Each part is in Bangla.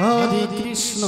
হরে কৃষ্ণ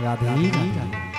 রাধে রাধে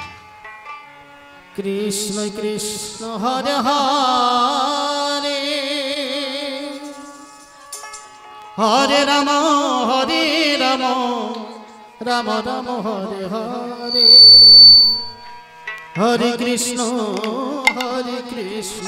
কৃষ্ণ কৃষ্ণ হরে। হরে। হরে রাম হরে রাম। রাম রাম হরে হরে। হরে কৃষ্ণ হরে কৃষ্ণ।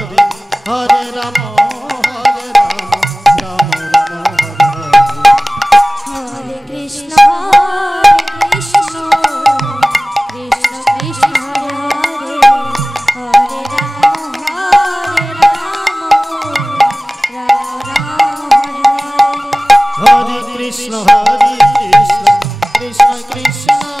कृष्णा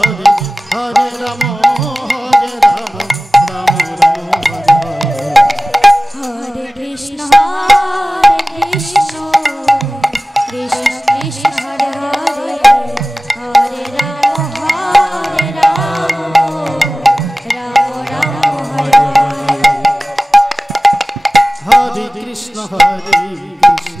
হরে কৃষ্ণ।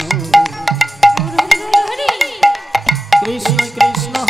কৃষ্ণ কৃষ্ণ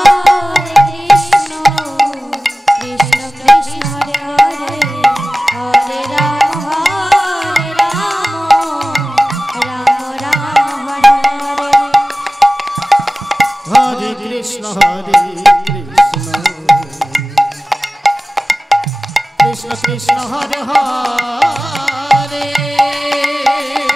কৃষ্ণ কৃষ্ণ হরে হরে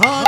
হরে